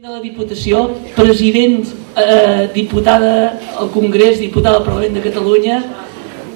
de la Diputació, president, eh, diputada al Congrés, diputada al Parlament de Catalunya,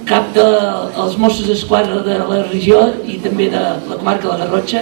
cap dels de, Mossos d'Esquadra de la regió i també de la comarca de la Garrotxa,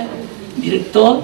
director,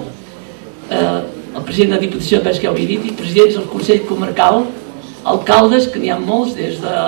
eh, el president de la Diputació de Pesca i dit, i presidents del Consell Comarcal, alcaldes, que n'hi ha molts, des de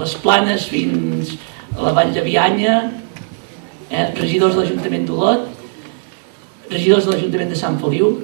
les Planes fins a la Vall de Bianya, eh, regidors de l'Ajuntament d'Olot, regidors de l'Ajuntament de Sant Feliu,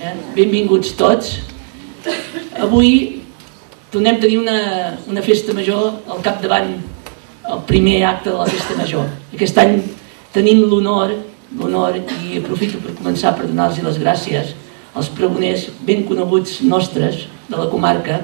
eh, benvinguts tots. Avui tornem a tenir una, una festa major al capdavant, el primer acte de la festa major. Aquest any tenim l'honor, l'honor i aprofito per començar per donar-los les gràcies als pregoners ben coneguts nostres de la comarca,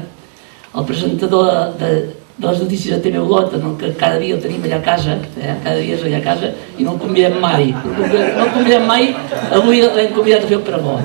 el presentador de, de les notícies de TV Olot, en el que cada dia el tenim allà a casa, eh? cada dia és allà a casa, i no el convidem mai. No el convidem mai, avui l'hem convidat a fer el pregó.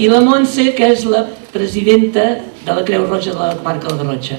I la Montse, que és la presidenta de la Creu Roja de la comarca de la Garrotxa.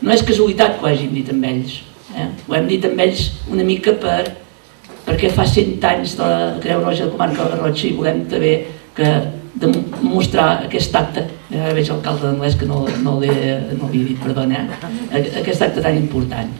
No és casualitat que ho hàgim dit amb ells. Eh? Ho hem dit amb ells una mica per, perquè fa 100 anys de la Creu Roja de la comarca de la Garrotxa i volem també que de mostrar aquest acte, ja veig l'alcalde d'anglès que no, no l'he no dit, perdona, eh? aquest acte tan important.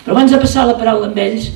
Però abans de passar la paraula amb ells,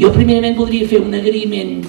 jo primerament voldria fer un agraïment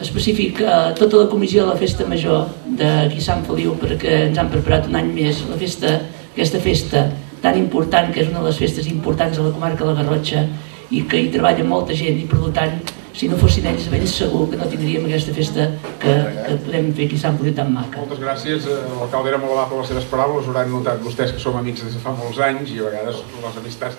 específic a tota la comissió de la Festa Major d'aquí Sant Feliu perquè ens han preparat un any més la festa, aquesta festa tan important, que és una de les festes importants de la comarca de la Garrotxa i que hi treballa molta gent i per tant si no fossin ells ben segur que no tindríem aquesta festa que, que podem fer aquí a Sant Feliu tan maca. Moltes gràcies, eh, l'alcalde era molt amable les seves paraules, hauran notat vostès que som amics des de fa molts anys i a vegades les amistats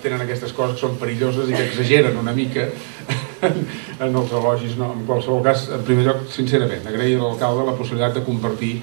tenen aquestes coses que són perilloses i que exageren una mica en els elogis. No? En qualsevol cas, en primer lloc, sincerament, agrair a l'alcalde la possibilitat de compartir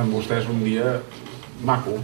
amb vostès un dia maco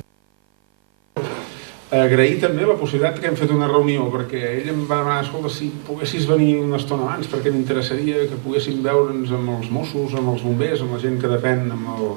agrair també la possibilitat que hem fet una reunió, perquè ell em va demanar, escolta, si poguessis venir una estona abans, perquè m'interessaria que poguéssim veure'ns amb els Mossos, amb els bombers, amb la gent que depèn, amb el,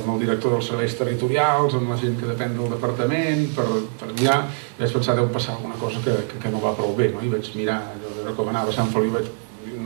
amb el director dels serveis territorials, amb la gent que depèn del departament, per, per mirar, i vaig pensar, deu passar alguna cosa que, que, que no va prou bé, no? i vaig mirar, a veure com anava Sant Feliu, vaig,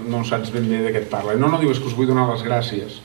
no saps ben bé de què et parla. No, no, diu, és que us vull donar les gràcies,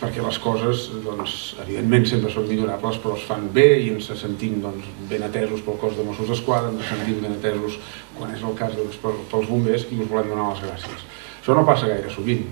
perquè les coses, doncs, evidentment sempre són millorables, però es fan bé i ens sentim doncs, ben atesos pel cos de Mossos d'Esquadra, ens sentim ben atesos quan és el cas doncs, pels bombers i us volem donar les gràcies. Això no passa gaire sovint,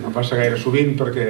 no passa gaire sovint perquè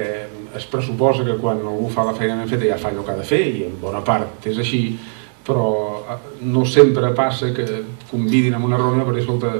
es pressuposa que quan algú fa la feina ben feta ja fa allò que ha de fer i en bona part és així, però eh, no sempre passa que convidin a una reunió per dir, escolta,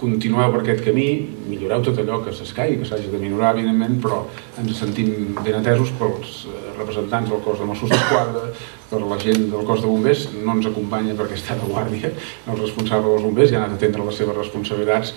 continueu per aquest camí, milloreu tot allò que s'escai, que s'hagi de millorar, evidentment, però ens sentim ben atesos pels eh, representants del cos de Mossos d'Esquadra, per la gent del cos de bombers, no ens acompanya perquè està de guàrdia, el responsable dels bombers ja ha anat a atendre les seves responsabilitats,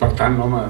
per tant, home,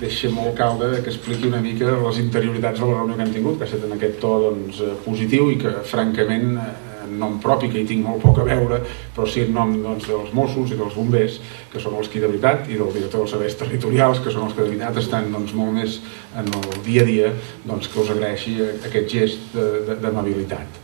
deixa molt calde que expliqui una mica les interioritats de la reunió que hem tingut, que ha estat en aquest to doncs, eh, positiu i que, francament, eh, en nom propi, que hi tinc molt poc a veure, però sí en nom doncs, dels Mossos i dels bombers, que són els que de veritat, i del director dels serveis territorials, que són els que de veritat estan doncs, molt més en el dia a dia, doncs, que us agraeixi aquest gest d'amabilitat.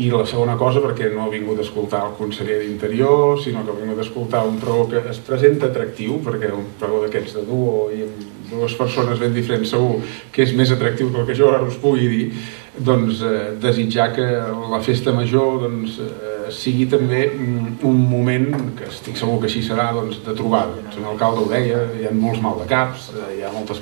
I la segona cosa, perquè no he vingut a escoltar el conseller d'Interior, sinó que he vingut a escoltar un pregó que es presenta atractiu, perquè un pregó d'aquests de duo i amb dues persones ben diferents segur que és més atractiu que el que jo ara us pugui dir, doncs, eh, desitjar que la festa major doncs, eh, sigui també un moment, que estic segur que així serà, doncs, de trobada. El alcalde ho deia, hi ha molts mal de caps, eh, hi ha moltes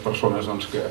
persones doncs, que,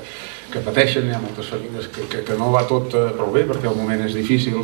que pateixen, hi ha moltes famílies que, que, que no va tot eh, prou bé perquè el moment és difícil,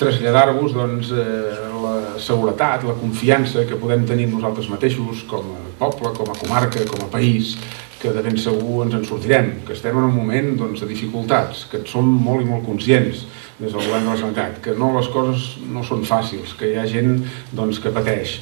traslladar-vos doncs, eh, la seguretat, la confiança que podem tenir nosaltres mateixos com a poble, com a comarca, com a país, que de ben segur ens en sortirem, que estem en un moment doncs, de dificultats, que som molt i molt conscients des del govern de la Generalitat, que no les coses no són fàcils, que hi ha gent doncs, que pateix,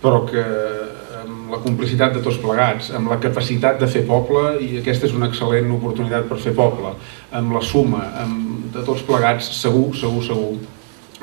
però que amb la complicitat de tots plegats, amb la capacitat de fer poble, i aquesta és una excel·lent oportunitat per fer poble, amb la suma amb, de tots plegats, segur, segur, segur,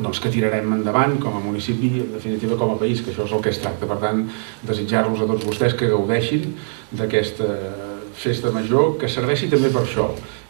doncs, que tirarem endavant com a municipi i en definitiva com a país, que això és el que es tracta. Per tant, desitjar-los a tots vostès que gaudeixin d'aquesta festa major, que serveixi també per això,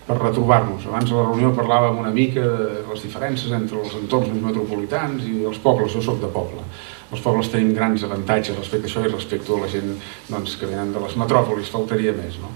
per retrobar-nos. Abans de la reunió parlàvem una mica de les diferències entre els entorns metropolitans i els pobles. Jo sóc de poble. Els pobles tenim grans avantatges respecte a això i respecte a la gent doncs, que venen de les metròpolis, faltaria més. No?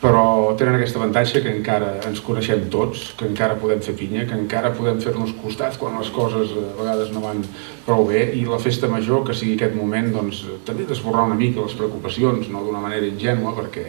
Però tenen aquest avantatge que encara ens coneixem tots, que encara podem fer pinya, que encara podem fer-nos costat quan les coses a vegades no van prou bé. I la festa major, que sigui aquest moment, doncs, també d'esborrar una mica les preocupacions, no d'una manera ingènua, perquè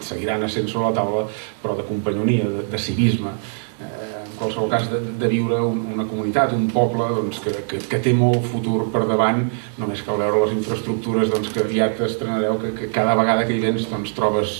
seguiran essent sobre la taula, però de companyonia, de, de civisme, eh, qualsevol cas de, de viure un, una comunitat, un poble doncs, que, que, que té molt futur per davant, només cal veure les infraestructures doncs, que aviat estrenareu, que, que cada vegada que hi vens doncs, trobes,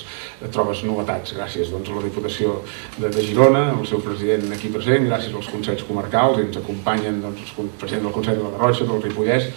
trobes novetats, gràcies doncs, a la Diputació de, de Girona, al seu president aquí present, gràcies als Consells Comarcals, ens acompanyen doncs, el president del Consell de la Garrotxa, del Ripollès,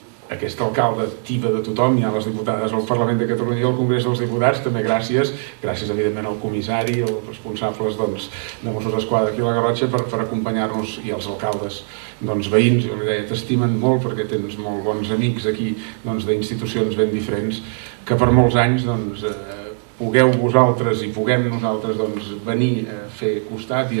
aquest alcalde tiba de tothom, hi ha les diputades al Parlament de Catalunya i al Congrés dels Diputats, també gràcies, gràcies evidentment al comissari, als responsables doncs, de Mossos d'Esquadra aquí a la Garrotxa per, per acompanyar-nos i als alcaldes doncs, veïns, jo li deia, t'estimen molt perquè tens molt bons amics aquí doncs, d'institucions ben diferents que per molts anys doncs, eh, pugueu vosaltres i puguem nosaltres doncs, venir a fer costat i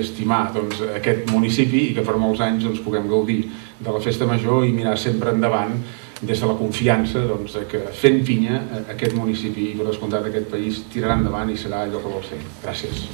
estimar doncs, aquest municipi i que per molts anys doncs, puguem gaudir de la festa major i mirar sempre endavant des de la confiança doncs, que fent pinya aquest municipi i per descomptat aquest país tirarà endavant i serà allò que vol ser. Gràcies.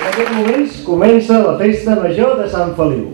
En aquests moments comença la Festa Major de Sant Feliu,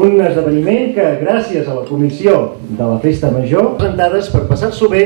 un esdeveniment que, gràcies a la comissió de la Festa Major, presentades per passar-s'ho bé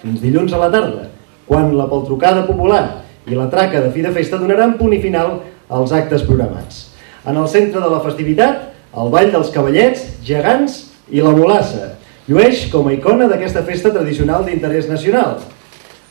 fins dilluns a la tarda, quan la poltrucada popular i la traca de fi de festa donaran punt i final als actes programats. En el centre de la festivitat, el Ball dels Cavallets, Gegants i la mulassa llueix com a icona d'aquesta festa tradicional d'interès nacional.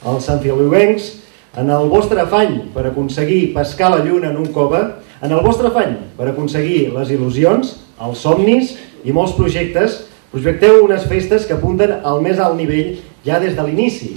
Els sanfiliuencs, en el vostre afany per aconseguir pescar la lluna en un cove, en el vostre afany per aconseguir les il·lusions, els somnis i molts projectes, projecteu unes festes que apunten al més alt nivell ja des de l'inici.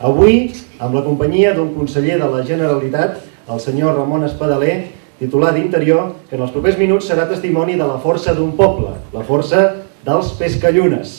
Avui, amb la companyia d'un conseller de la Generalitat, el senyor Ramon Espadaler, titular d'Interior, que en els propers minuts serà testimoni de la força d'un poble, la força dels pescallunes.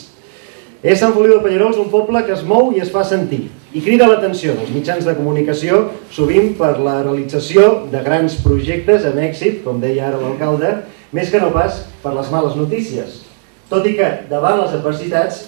És Sant Feliu de Pallerols un poble que es mou i es fa sentir i crida l'atenció dels mitjans de comunicació sovint per la realització de grans projectes amb èxit, com deia ara l'alcalde, més que no pas per les males notícies. Tot i que, davant les adversitats,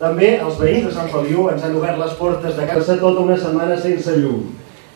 també els veïns de Sant Feliu ens han obert les portes de casa tota una setmana sense llum.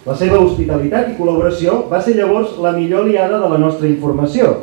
La seva hospitalitat i col·laboració va ser llavors la millor aliada de la nostra informació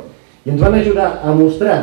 i ens van ajudar a mostrar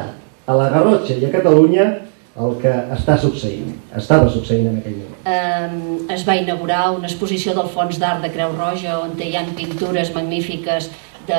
a la Garrotxa i a Catalunya el que està succeint, estava succeint en aquell moment. Es va inaugurar una exposició del Fons d'Art de Creu Roja on hi ha pintures magnífiques de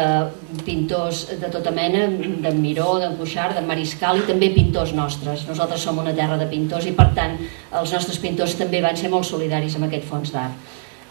pintors de tota mena, d'en Miró, d'en Cuixart, d'en Mariscal i també pintors nostres. Nosaltres som una terra de pintors i per tant els nostres pintors també van ser molt solidaris amb aquest fons d'art.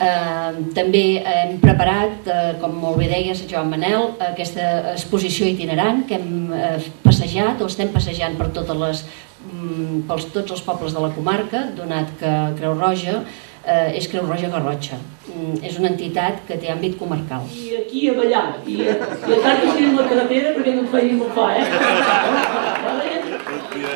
Eh, també hem preparat, eh, com molt bé deies, Joan Manel, aquesta exposició itinerant que hem eh, passejat o estem passejant per totes les, mm, pels tots els pobles de la comarca, donat que Creu Roja eh, és Creu Roja Garrotxa. Mm, és una entitat que té àmbit comarcal. I aquí a ballar, i, i a tant que la carretera perquè no et faci molt fa, eh?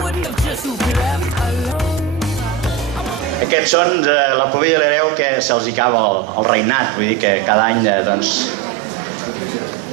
Wouldn't have just left alone aquests són de la Pobella de l'Hereu que se'ls acaba el, el regnat, vull dir que cada any eh, doncs,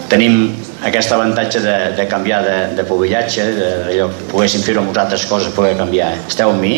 tenim aquest avantatge de, de canviar de, de pobillatge, d'allò que poguéssim fer-ho amb altres coses, poder canviar. Eh? Esteu amb mi?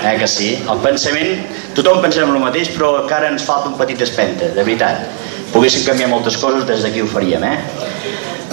Eh que sí? El pensament, tothom pensem el mateix, però encara ens falta un petit espenta, de veritat. Poguéssim canviar moltes coses, des d'aquí ho faríem, eh?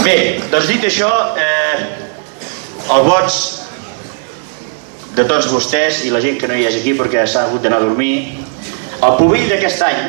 Bé, doncs dit això, eh, els vots de tots vostès i la gent que no hi és aquí perquè s'ha hagut d'anar a dormir. El Pubill d'aquest any,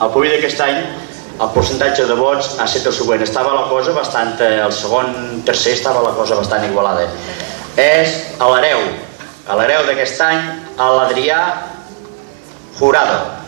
el Pubill d'aquest any, el percentatge de vots ha estat el següent. Estava la cosa bastant, eh, el segon, tercer estava la cosa bastant igualada. És a l'hereu, a l'hereu d'aquest any, a l'Adrià Jurado.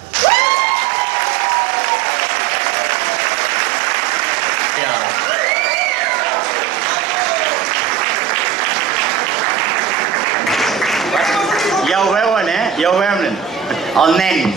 Ja ho veuen, eh? Ja ho veuen. El nen.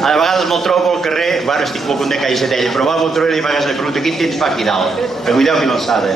A vegades me'l trobo al carrer, bueno, estic molt content que hagi estat ell, però va, me'l trobo i li vegades li pregunto, quin temps fa aquí dalt? Que cuideu mi l'alçada.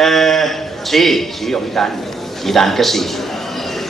Eh, sí, sí, home, i tant. I tant que sí.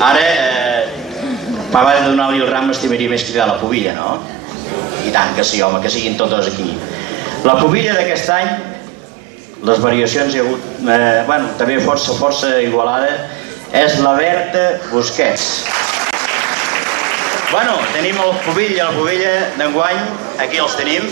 Ara, eh, m'abans de donar-li el ram, m'estimaria més cridar la pobilla, no? I tant que sí, home, que siguin totes aquí. La pobilla d'aquest any, les variacions hi ha hagut, eh, bueno, també força, força igualada, és la Berta Busquets. Bueno, tenim el Pubill i la Pubilla d'enguany, aquí els tenim.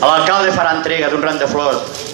L'alcalde farà entrega d'un ram de flors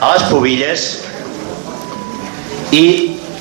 a les Pubilles i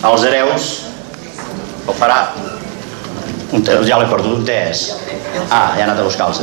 els hereus ho farà un ja l'he perdut, un és. Ah, ja ha anat a buscar-los.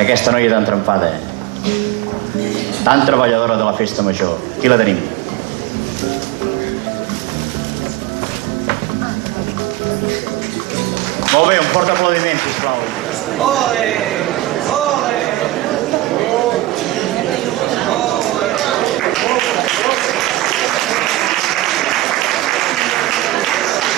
Aquesta noia tan trempada, tan treballadora de la festa major. Aquí la tenim. Molt bé, un fort aplaudiment, sisplau.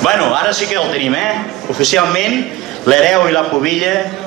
Bueno, ara sí que el tenim, eh? Oficialment, l'hereu i la pubilla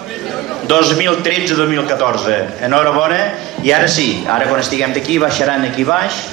2013-2014. Enhorabona. I ara sí, ara quan estiguem d'aquí, baixaran aquí baix.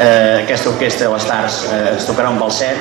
Eh, aquesta orquestra, les Stars, eh, es tocarà un balset